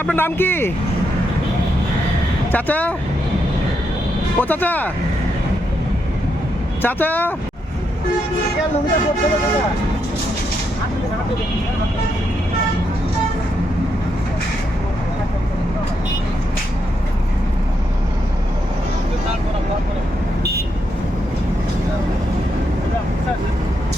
আপনার নাম কি? চাচা? ও চাচা? চাচা?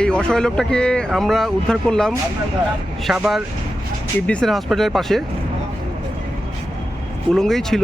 এই অসহায় লোকটাকে আমরা উদ্ধার করলাম সাবার ইবনিসের হসপিটালের পাশে। উলঙ্গেই ছিল,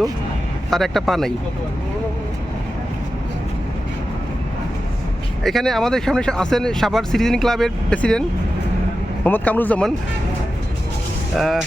তার একটা পা নাই। এখানে আমাদের সামনে আছেন সাবার সিটিজেন ক্লাবের প্রেসিডেন্ট মোহাম্মদ কামরুজ্জামান। আহ,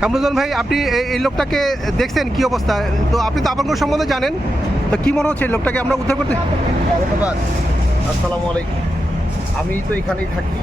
কামরুজ্জামান ভাই আপনি এই- লোকটাকে দেখছেন কি অবস্থা? তো আপনি তো আপনার সম্বন্ধে জানেন তো কি মনে হচ্ছে লোকটাকে আমরা উদ্ধার করতে? ধন্যবাদ। আসসালামু আলাইকুম। আমি তো এখানেই থাকি।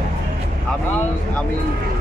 আমি আমি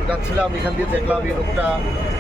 যাচ্ছিলাম এখান দিয়ে দেখলাম এই লোকটা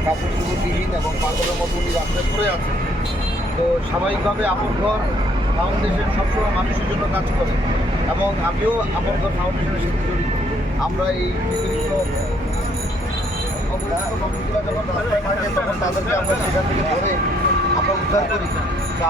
কাপড় চুপড়বিহীন এবং পাগলের মতো উনি রাস্তায় পড়ে আছে। তো স্বাভাবিকভাবে আপন ঘর ফাউন্ডেশন সবসময় মানুষের জন্য কাজ করে এবং আমিও আপন ঘর ফাউন্ডেশনের সাথে জড়িত। আমরা এই আমরা সেখান থেকে ধরে আমরা উদ্ধার করি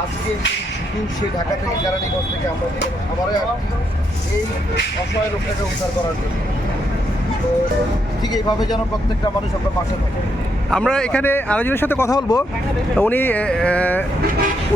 আজকে শুধু সেই ঢাকা থেকে কেরানীগঞ্জ থেকে, আমরা খাবারে এই অসহায় লোকটাকে উদ্ধার করার জন্য। তো ঠিক এইভাবে যেন প্রত্যেকটা মানুষ আমরা পাশে থাকে। আমরা এখানে আরেকজনের সাথে কথা বলব। উনি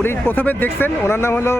উনি প্রথমে দেখছেন, ওনার নাম হলো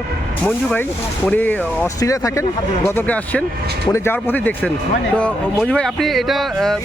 মঞ্জু ভাই। উনি অস্ট্রেলিয়া থাকেন গতকে আসছেন, উনি যাওয়ার পথেই দেখছেন। তো, মঞ্জু ভাই, আপনি এটা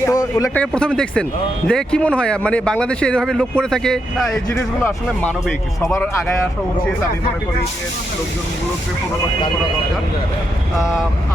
তো উল্লেখটাকে প্রথমে দেখছেন। দেখে কি মনে হয় মানে বাংলাদেশে এভাবে লোক পড়ে থাকে? না, এই জিনিসগুলো আসলে মানবিক। সবার আগায় আসা উচিত, আমি মনে করি লোকজনগুলোকে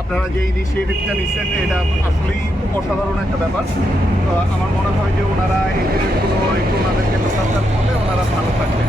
আপনারা যে ইনিশিয়েটিভটা নিচ্ছেন এটা আসলেই অসাধারণ একটা ব্যাপার। আমার মনে হয় যে ওনারা এই জিনিসগুলো একটু ওনাদেরকে লোকাচার করলে ওনারা ভালো থাকবেন।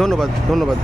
ধন্যবাদ ধন্যবাদ।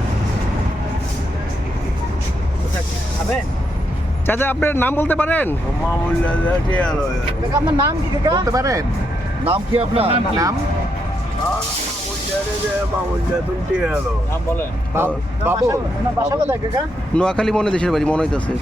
চাচা আপনার নাম বলতে পারেন? আপনার নাম কি বলতে পারেন? নাম কি আপনার? নাম? নোয়াখালী মনে দেশের বাড়ি মনে হইতেছে।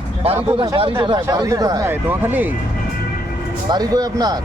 বাড়ি কই বাড়ি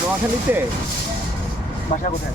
নোয়াখালীতে। বাসা কোথায়?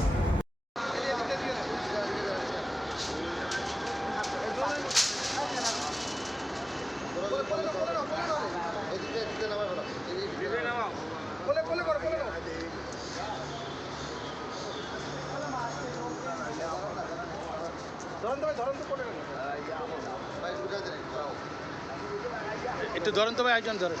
একটু ধরেন তো ভাই একজন ধরেন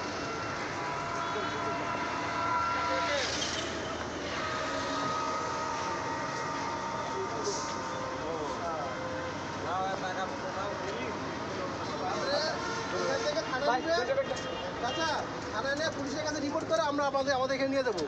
পুলিশের কাছে রিপোর্ট করে আমরা আমাদের আমাদের এখানে নিয়ে যাব।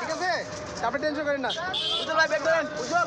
ঠিক আছে? আপনি টেনশন করেন না। উজ্জ্বল ভাই বের করেন। উজ্জ্বল।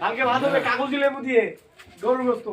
কালকে ভাত হবে কাগজ লেবু দিয়ে গরুর গোস্ত।